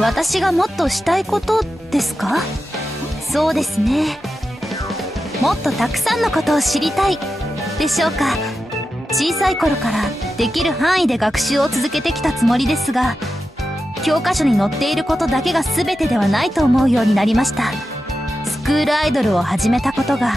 私がもっとしたいことですか？そうですね。もっとたくさんのことを知りたいでしょうか？小さい頃からできる範囲で学習を続けてきたつもりですが教科書に載っていることだけが全てではないと思うようになりました。スクールアイドルを始めたことが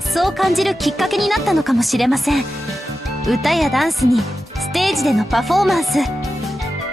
そう感じるきっかけになったのかもしれません。歌やダンスにステージでのパフォーマンス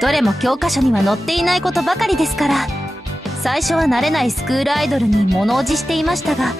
どれも教科書には載っていないことばかりですから。最初は慣れないスクールアイドルに物おじしていましたが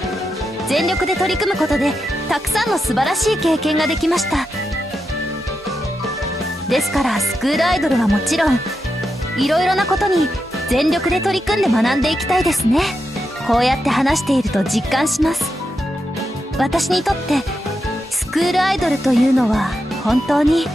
全力で取り組むことでたくさんの素晴らしい経験ができました。ですからスクールアイドルはもちろんいろいろなことに全力で取り組んで学んでいきたいですね。こうやって話していると実感します。私にとってスクールアイドルというのは本当に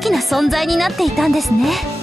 大きな存在になっていたんですね。